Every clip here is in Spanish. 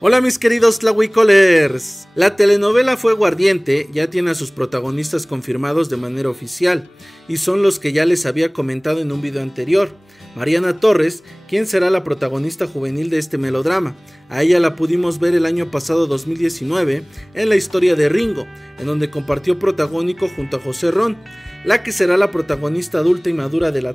Hola mis queridos Tlahuicolers. La telenovela Fuego Ardiente ya tiene a sus protagonistas confirmados de manera oficial y son los que ya les había comentado en un video anterior. Mariana Torres, quien será la protagonista juvenil de este melodrama. A ella la pudimos ver el año pasado 2019 en la historia de Ringo, en donde compartió protagónico junto a José Ron. La que será la protagonista adulta y madura de la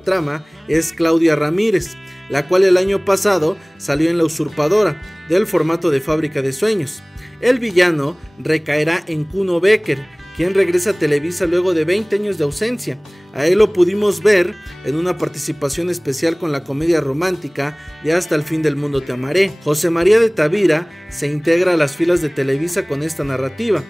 trama es Claudia Ramírez, la cual el año pasado salió en La Usurpadora, del formato de Fábrica de Sueños. El villano recaerá en Kuno Becker, quien regresa a Televisa luego de 20 años de ausencia. A él lo pudimos ver en una participación especial con la comedia romántica de Hasta el fin del mundo te amaré. José María de Tavira se integra a las filas de Televisa con esta narrativa.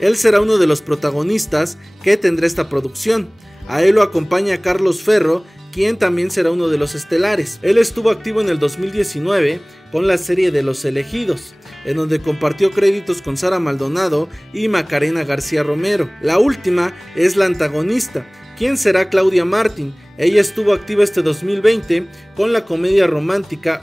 Él será uno de los protagonistas que tendrá esta producción. A él lo acompaña Carlos Ferro, quien también será uno de los estelares. Él estuvo activo en el 2019 con la serie de Los Elegidos, en donde compartió créditos con Sara Maldonado y Macarena García Romero. La última es la antagonista, quien será Claudia Martín. Ella estuvo activa este 2020 con la comedia romántica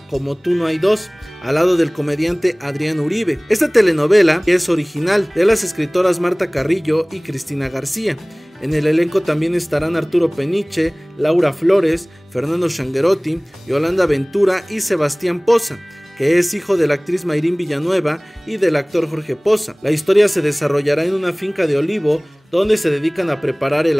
Como tú no hay dos, al lado del comediante Adrián Uribe. Esta telenovela es original de las escritoras Marta Carrillo y Cristina García. En el elenco también estarán Arturo Peniche, Laura Flores, Fernando Shanguerotti, Yolanda Ventura y Sebastián Poza que es hijo de la actriz Mayrín Villanueva y del actor Jorge Poza. La historia se desarrollará en una finca de olivo donde se dedican a preparar el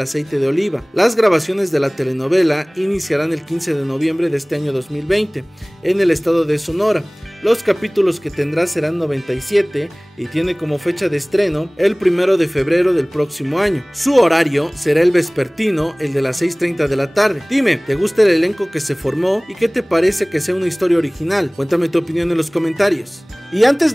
aceite de oliva. Las grabaciones de la telenovela iniciarán el 15 de noviembre de este año 2020 en el estado de Sonora. Los capítulos que tendrá serán 97 y tiene como fecha de estreno el primero de febrero del próximo año. Su horario será el vespertino, el de las 6.30 de la tarde. Dime, ¿te gusta el elenco que se formó y qué te parece que sea una historia original? Cuéntame tu opinión en los comentarios. Y antes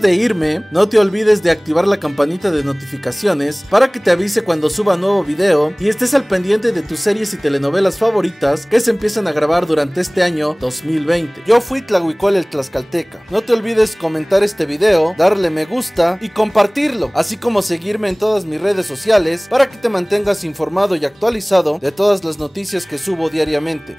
de irme, no te olvides de activar la campanita de notificaciones para que te avise cuando suba nuevo video y estés al pendiente de tus series y telenovelas favoritas que se empiezan a grabar durante este año 2020. Yo fui Tlahuicol el Tlaxcalteca. No te olvides comentar este video, darle me gusta y compartirlo, así como seguirme en todas mis redes sociales para que te mantengas informado y actualizado de todas las noticias que subo diariamente.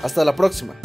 Hasta la próxima.